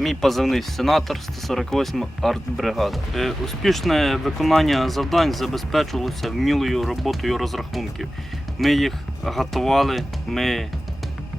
Мій позивний сенатор 148 артбригада. Е, Успішне виконання завдань забезпечувалося вмілою роботою розрахунків. Ми їх готували, ми,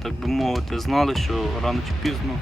так би мовити, знали, що рано чи пізно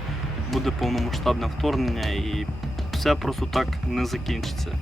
буде повномасштабне вторгнення і все просто так не закінчиться.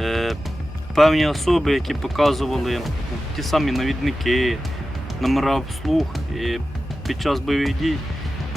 Е, Певні особи, які показували ті самі навідники, номера обслуг під час бойових дій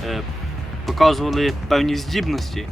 е, показували певні здібності.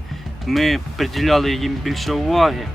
Ми приділяли їм більше уваги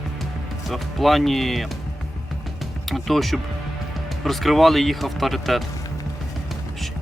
в плані того, щоб розкривали їх авторитет.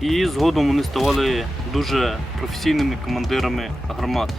І згодом вони ставали дуже професійними командирами гармат.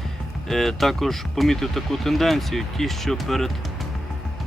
Е, Також помітив таку тенденцію, ті, що перед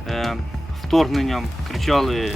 е, вторгненням кричали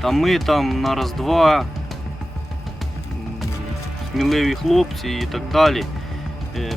там ми там на раз-два, сміливі хлопці і так далі. Е,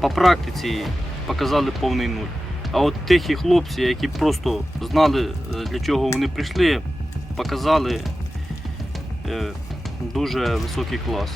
По практиці показали повний нуль. А от тихі хлопці, які просто знали, е, для чого вони прийшли, показали е, дуже високий клас.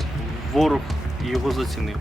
Ворог його зацінив.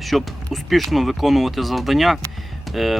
Щоб успішно виконувати завдання,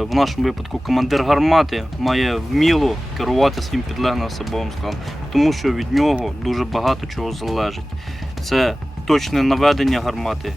в нашому випадку командир гармати має вміло керувати своїм підлеглим особовим складом, тому що від нього дуже багато чого залежить. Це точне наведення гармати,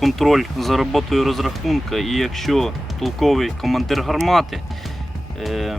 контроль за роботою розрахунка, і якщо толковий командир гармати, е,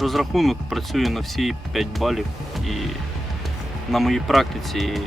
розрахунок працює на всі 5 балів. І на моїй практиці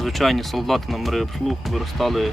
звичайні солдати номери обслуг виростали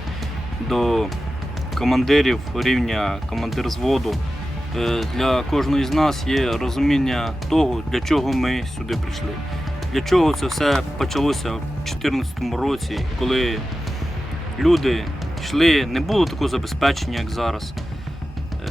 до командирів рівня командир зводу. Е, Для кожного з нас є розуміння того, для чого ми сюди прийшли. Для чого це все почалося 2014 році, коли люди йшли, не було такого забезпечення, як зараз. Е,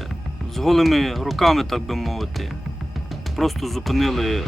З голими руками, так би мовити, просто зупинили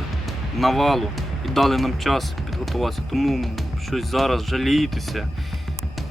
навалу і дали нам час підготуватися. Тому щось зараз жалієтеся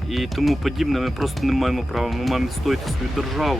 і тому подібне. Ми просто не маємо права. Ми маємо відстояти свою державу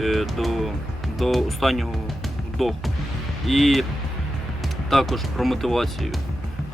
е, до, до останнього вдоху. І також про мотивацію.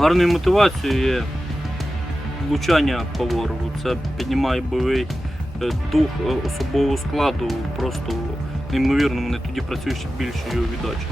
Гарною мотивацією є влучання по ворогу. Це піднімає бойовий е, дух е, особового складу. Просто неймовірно, вони тоді працюють ще більшою віддачею.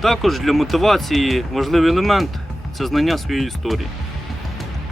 Також для мотивації важливий елемент це знання своєї історії.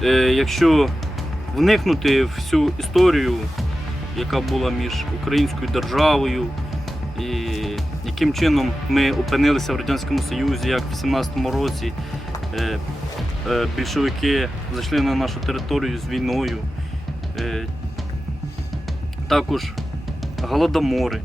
Е, Якщо вникнути в всю історію, яка була між українською державою, і яким чином ми опинилися в Радянському Союзі, як в 17-му році більшовики зайшли на нашу територію з війною. Е, Також голодомори.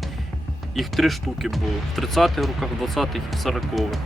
Їх три штуки було в 30-х роках, 20-х і в 40-х.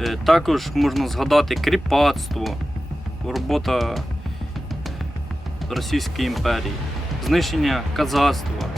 Е, Також можна згадати кріпацтво, робота Російської імперії, знищення казацтва,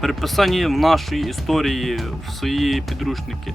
переписання в нашої історії в свої підручники.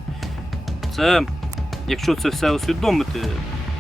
Це, якщо це все усвідомити,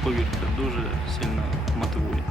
повірте, дуже сильно мотивує.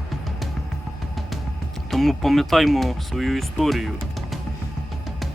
Тому пам'ятаймо свою історію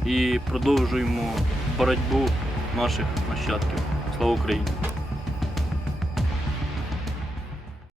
і продовжуємо боротьбу наших нащадків. Слава Україні!